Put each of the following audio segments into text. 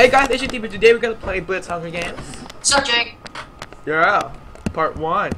Hey guys, it's your TV. Today we're gonna play Blitz Hunger Games. Jake? Yeah, part one.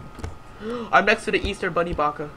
I'm next to the Easter Bunny Baka.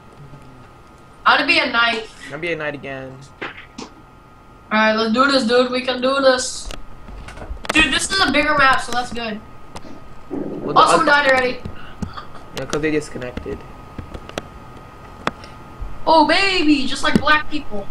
I'm gonna be a knight. I'm gonna be a knight again. Alright, let's do this, dude. We can do this. Dude, this is a bigger map, so that's good. Well, Also, died already. Yeah, cause they disconnected. Oh, baby, just like black people.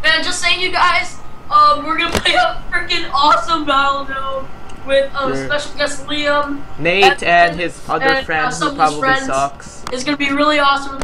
Man, just saying, you guys, um, we're gonna play a freaking awesome battle now with um, Yeah. special guest Liam. Nate And- and his other and, uh, friend some who probably friends. sucks. It's gonna be really awesome.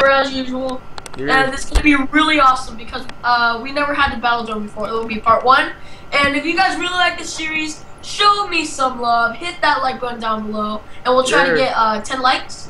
We're as usual. Yeah. And it's gonna be really awesome because uh, we never had the battle zone before. It will be part one. And if you guys really like this series, show me some love. Hit that like button down below, and we'll try Yeah. to get uh, 10 likes.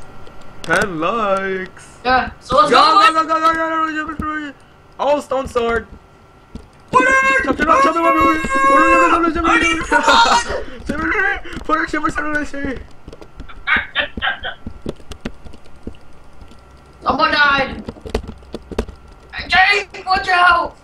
Ten likes. Yeah. So let's Go, go. go, go, go, go, go, go, go, go, go. Oh, stone sword. Someone died. Jake, watch out!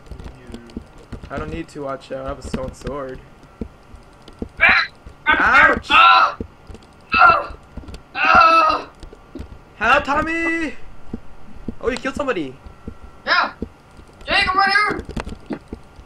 I don't need to watch out. I have a stone sword. Ouch! Oh! Oh! Oh! Help, Tommy! Oh, you killed somebody. Yeah! Jake, I'm right here!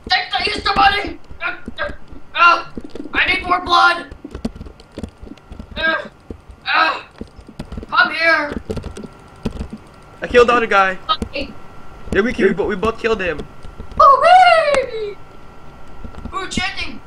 Take the Easter Bunny! Uh, uh, Oh! I need more blood! Uh, uh, come here! I killed the other guy. Okay. Yeah, we, ki- we, we both killed him. Oh, baby! Ooh, chanting!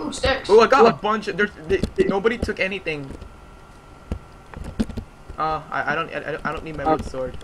Ooh, sticks. Oh, I got a bunch. Of, there's, they, they- nobody took anything. Uh, I, I don't I, I don't- need my wood sword.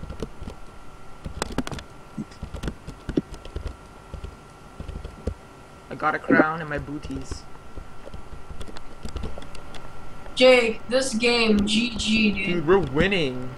I got a crown and my booties. Jake, this game, GG, dude. Dude, we're winning.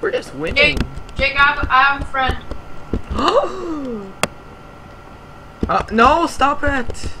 We're just Jake, winning. Jake, I have, I have a friend. uh, no, stop it.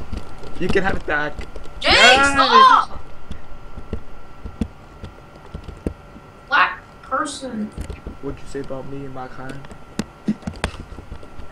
You can have it back. Jake, Yay! stop! Black person. What'd you say about me and my kind?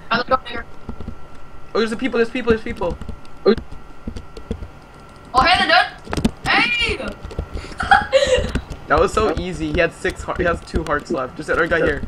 I look up here. Oh, there's the people. There's people. There's people. Oh, hey, dude. Hey! That was so easy. He had six. Heart, he has two hearts left. Just that other guy here.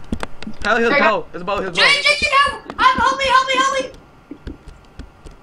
Hell, his There you bow. His bow. His bow. Jake, Jake, you know! Um, help me, help me, help me!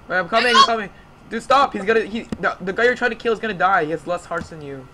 Wait, I'm coming. I'm coming. Dude, stop. He's gonna. He. The, the guy you're trying to kill is gonna die. He has less hearts than you.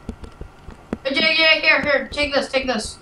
Hey, Jake, here, here, take this, take this.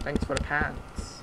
Thanks for the pants.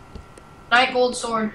Night gold sword.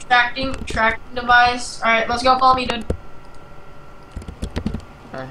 Tracking, tracking device. Alright, let's go, follow me, dude. Hi.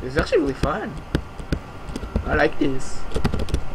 This is actually really fun. I like this.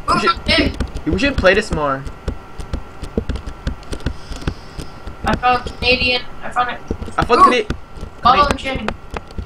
Ooh, should- We should play this more. I found Canadian, I found it. I found Ooh. Cana- Follow Cana-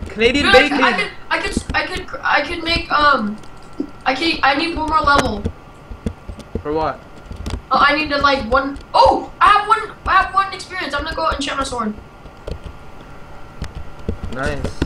Canadian could, bacon. I could, I could, I could, make, um, I can, I need one more level. For what? Oh, I need to like one, oh, I have one, I have one experience. I'm gonna go out and enchant my sword. Nice.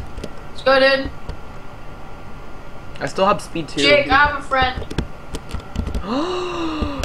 Let's go, dude. I still have speed too. Jake, I have a friend. oh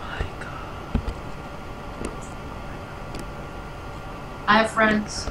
my god. I have friends.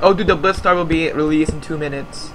Oh, dude, the Blitz Star will be released in two minutes.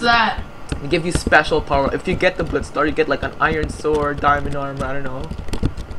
That? They give you special power. If you get the Blitz Star, you get like an iron sword, diamond armor, I don't know.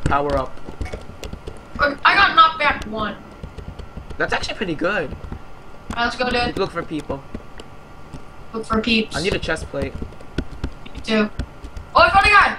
Power up. I got knocked back one. That's actually pretty good. Alright, let's go, dude. look for people. Look for peeps. I need a chest plate. Me too. Oh, I found a guy!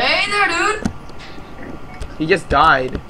Hey there, dude! He just died.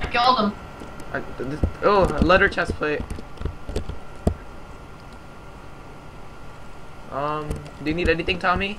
I killed him. I, this, oh, a leather chest plate. Um, do you need anything, Tommy?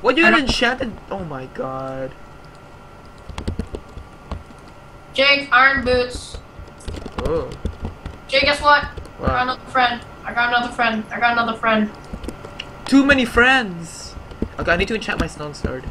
What you I got enchanted? Oh my god. Jake, iron boots. Oh. Jake, guess what? I got another friend. I got another friend. I got another friend. Too many friends. Okay, I need to enchant my stone sword.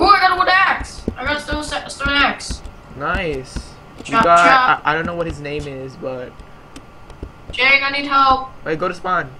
Ooh, I got a wood axe! I got a stone, stone axe. Nice. You Chop, got. chop. I, I don't know what his name is, but Jake, I need help. wait. Go to spawn.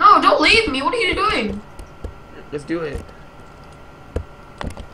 No, don't leave me. What are you doing? Let's do it.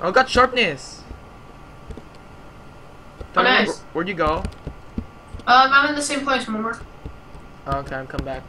Oh, got sharpness. Tell me, nice. where, where'd you go? Um, I'm in the same place, remember? Oh, okay, I'm come back.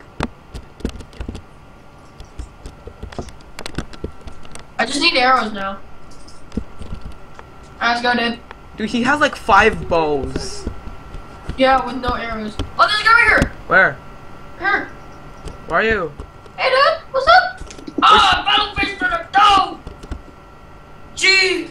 I just need arrows now. Alright, let's go, dude. Dude, he has like five bows. Yeah, with no arrows. Oh, there's a guy right here. Where? Here. Where are you? Hey, dude. What's up? Ah, battlefish to the dome. Gee.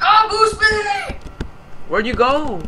Ah, boost me. Where'd you go?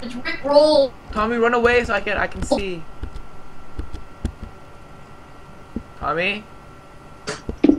It's Rick Roll. Tommy, run away so I can I can see. Tommy?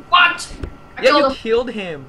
What? I Yeah, killed you him. killed him.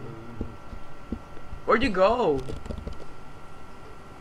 Where'd you go?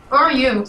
Where are you?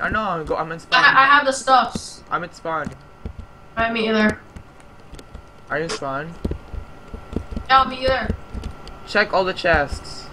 I know. Go. I'm in spawn. I have the stuffs. I'm in spawn. I meet you there. Are you in spawn? Yeah, I'll be there. Check all the chests.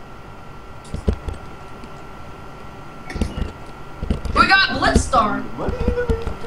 We got Blitz Star.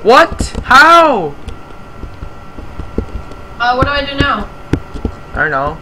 What? How? Uh, what do I do now? I don't know.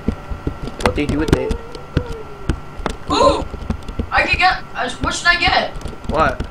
What do you do with it? Ooh! I can get. Uh, what should I get? What?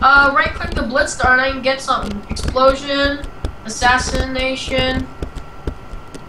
Uh, right click the Blitz Star and I can get something. Explosion, Assassination,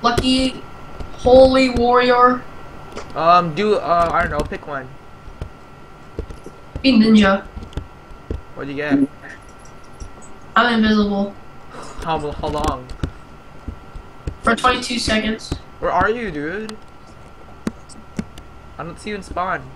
Lucky, Holy Warrior, Um, do uh, I don't know. Pick one. be Ninja. What'd you get? I'm invisible How how long? for 22 seconds. Where are you, dude? I don't see you in spawn.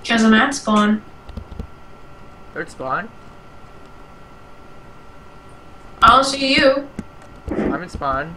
Because I'm at spawn. Third spawn. I don't see you. I'm in spawn.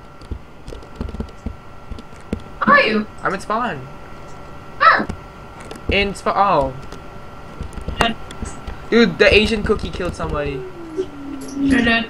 How are you? I'm in spawn. Where? In spawn. Oh. Dude, the Asian cookie killed somebody. You're dead.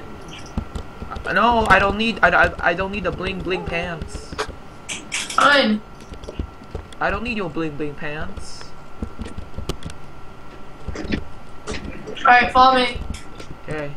Uh, No, I don't need. I, I, I don't need the bling bling pants. Fine. I don't need your bling bling pants. Alright, follow me. Okay.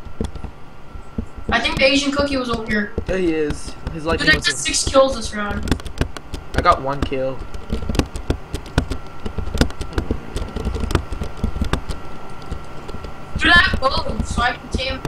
I think the Asian cookie was over here. There he is. His life Dude, I got six kills this round. I got one kill. Dude, I have both, so I can tame.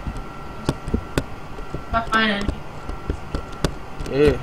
If I find any. Yeah.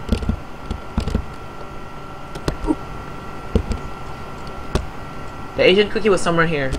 The Asian cookie was somewhere here.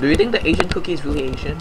Do you think the Asian cookie is really Asian?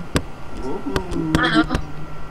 I don't know.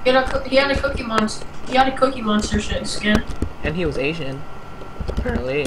He had a, he had a cookie monster. He had a cookie monster shit skin. And he was Asian. Apparently.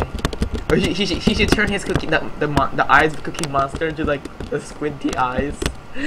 Or he, he, should- he should turn his cookie, the, the, the eyes of the cookie monster into like the squinty eyes.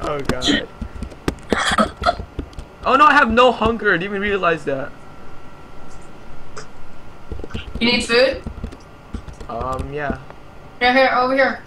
oh god. Oh no, I have no hunger. I didn't even realize that. You need food? Um, yeah. Here, here, over here.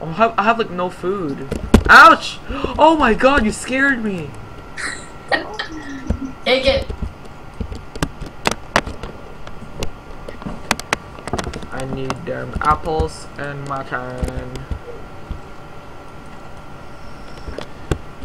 Oh, I have, I have like no food. Ouch! Oh my god, you scared me. Take it. Um, apples and mutton.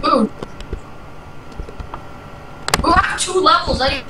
Ooh, I have two levels. I,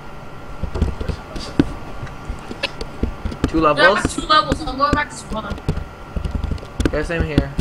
Two levels? have two levels. I'm going back to spawn. Yeah, same here.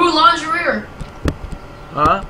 Ooh, lingerie. Huh?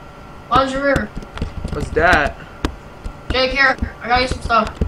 Lingerie. What's that? Jake, here. I got you some stuff.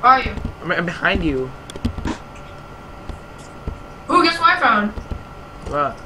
Where are you? I'm, I'm behind you. Ooh, guess what I found? What?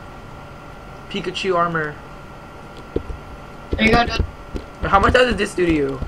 Pikachu armor. There you go. How much does this do to you?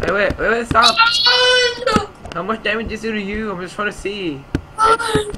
Wait, wait, wait, wait, stop. How much damage does this do to you? I'm just trying to see. Fun!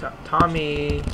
T Tommy.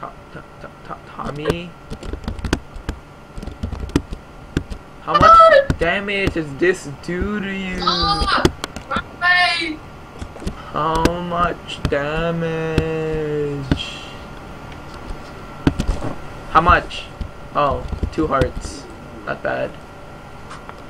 To to to to Tommy. How much damage does this do to you? Ah! How much damage? How much? Oh, two hearts. Not bad.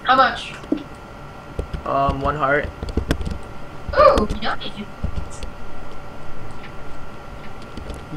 How much? Um, one heart. Ooh, yummy.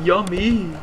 Yummy.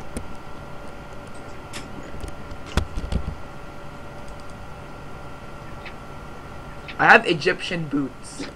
I have Egyptian boots.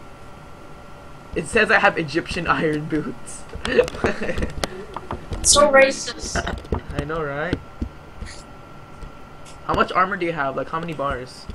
It says I have Egyptian iron boots. So racist. I know, right? How much armor do you have? Like, how many bars?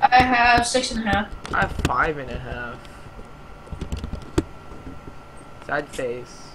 I have six and a half. I have five and a half. Sad face.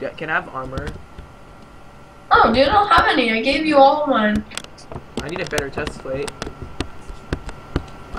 Yeah, can I have armor? Oh, dude, I don't have any. I gave you all mine. I need a better chest plate.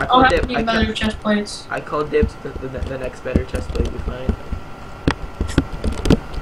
I I call don't have dip. any I, better ca- chest plates. I call dibs the, the, the next better chest plate we find.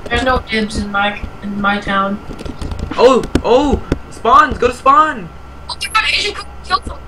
There's no dibs in my in my town. Oh! Oh! Spawns! Go to spawn! Oh my god, Asian cook killed them.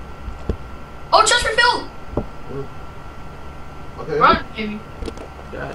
Oh, chest refilled. Mm. Okay. Run, baby. Yeah.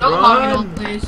Don't hog it all, please.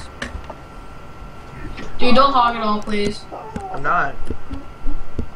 Dude, don't hog it all, please. I'm not.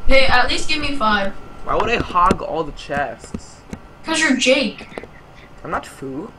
Hey, at least give me five. Why would I hog all the chests? Cause you're Jake. I'm not Fook.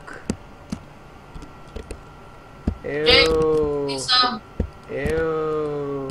Jake, Ew. Need some. Ew.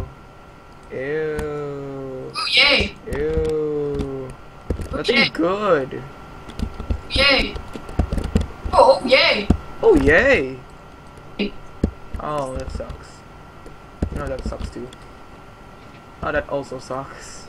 Ew. Ooh, yay. Ew. That's yay. good. Yay. Oh, oh, yay. Oh, yay. Oh, that sucks. No, that sucks too. Oh, that also sucks.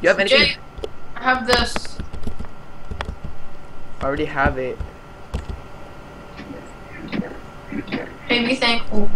You have anything? Jay, I have this. I already have it. Hey, be thankful.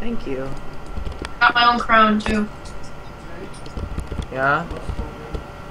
Thank you. Got my own crown, too. Yeah?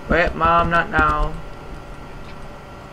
Wait, mom, not now.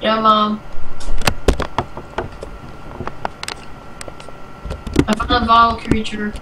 Yeah, mom. I found a vile creature.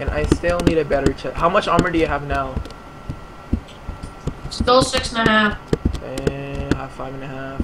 And I still need a better chest. How much armor do you have now? Still six and a half. Eh, I have five and a half.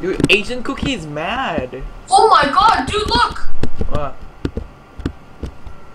Dude, Asian Cookie is mad. Oh my god, dude, look! What?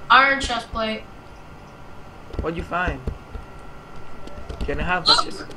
Iron chest plate. What'd you find? Can I have Look! that?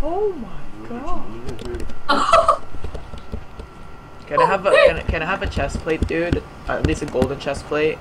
Oh my god. Can I have a can I, can I have a chest plate, dude? At least a golden chest plate.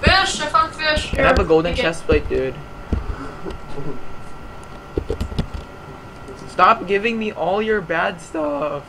Fish! I found fish. Can I have a golden chest plate, dude? Stop giving me all your bad stuff.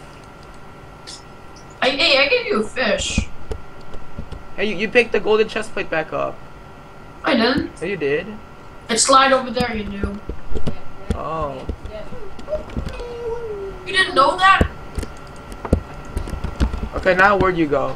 I, hey, I gave you a fish. Hey, you, you picked the golden chest plate back up. I didn't. Yeah, you did. It slide over there, you knew. Oh. You didn't know that? Okay, now where'd you go?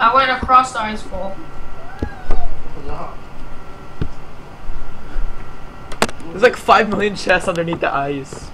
I went across the ice fall. There's like 5 million chests underneath the ice.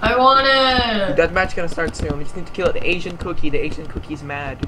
I want it. That match gonna start soon. We just need to kill the Asian cookie. The Asian cookie's mad.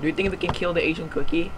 Do you think we can kill the Asian cookie?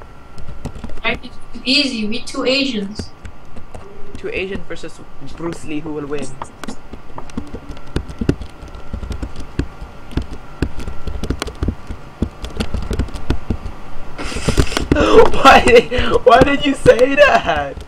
I, it's easy. We two Asians. Two Asian versus Bruce Lee, who will win? why, why did you say that?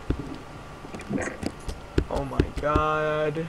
Oh my god. You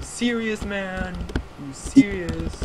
serious, man? You serious?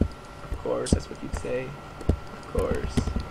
Of course, that's what you'd say. Of course.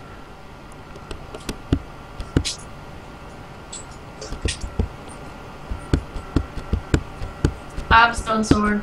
I have a stone sword.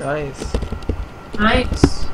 Nice. Nice.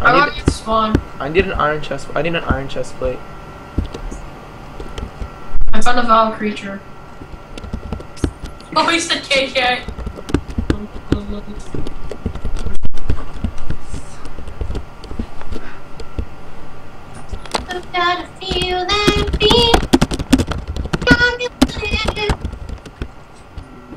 I I want need, to spawn. I need an iron chest. I need an iron chest plate. I found a vile creature. Oh, he's the KK.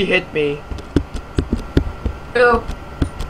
Somebody hit me. Who?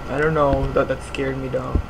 I don't know. That that scared me though.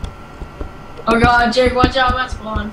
Oh god, Jake, watch out, that's spawn.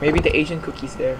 Maybe the Asian cookie's there.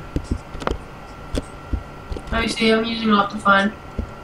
Let me see, I'm using Optifine.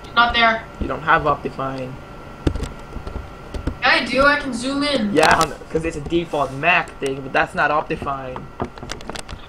It's not there. You don't have Optifine. Yeah, I do, I can zoom in. Yeah, um, because it's a default Mac thing, but that's not Optifine.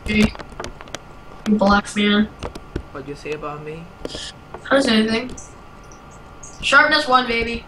You black man. What'd you say about me? I don't anything. Sharpness one, baby.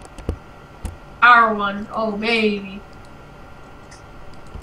Power one. Oh, baby.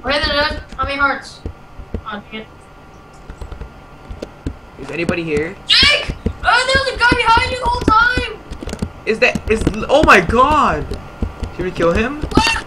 Wait minute. How many hearts? Oh. Is anybody here? Jake! Oh, there was a guy behind you the whole time! Is that is? Oh my God! Should we kill him? What?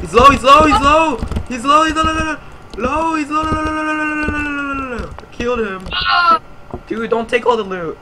He's low. He's low. He's low. He's low. He's low. Low. Low. Low. He's low. Low. Low. Low. Low. Low. Low. Low. Low. Low. Killed him. Ah, Dude, don't take all the loot.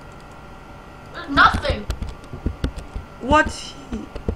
Nothing. What?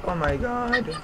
Oh my God.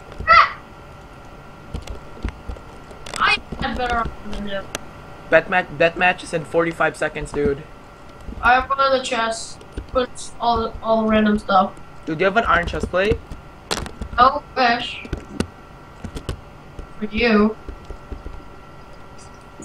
I had better than him. Bet match. Bet match is in 45 seconds, dude. I have one of the chests. Puts all all random stuff. Dude, do you have an iron chest plate? No fish. For you.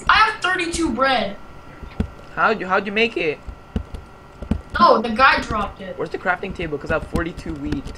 I have 32 bread. How'd you How'd you make it? No, the guy dropped it. Where's the crafting table? Cause I have 42 wheat.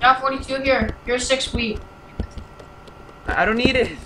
I have 42 here. Here's six wheat. I don't need it.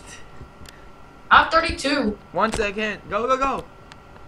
I have 32. One second. Go go go.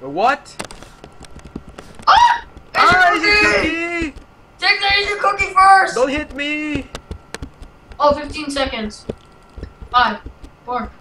What? Ah! Ah, Asian Asian cookie! cookie! Take the Asian cookie first! Don't hit me! Oh, 15 seconds. Five, four.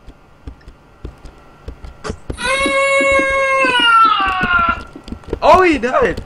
Oh, he died!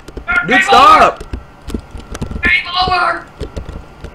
Dude, stop! Game over!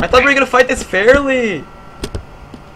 I thought we were gonna fight this fairly!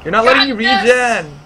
You're not letting me regen!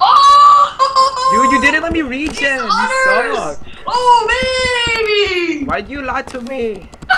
Oh! Dude, you didn't let me regen! These You honors! suck! Oh, baby! Why'd you lie to me?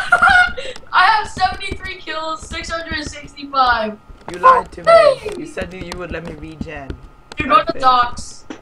I have 73 kills, 665. You lied to me. Oh, you said you would let me regen. You go to Okay.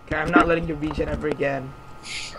Okay, I'm not letting you regen ever again. To.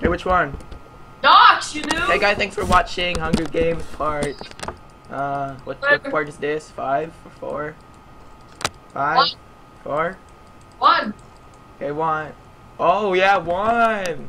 Hey, which one? Docks, you know? Hey guys, thanks for watching Hunger Games part. Uh, what, what part is this? Five or four? Five? One. Four? One. Okay, one. Oh yeah, one.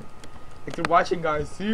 Thanks for watching, guys. See you.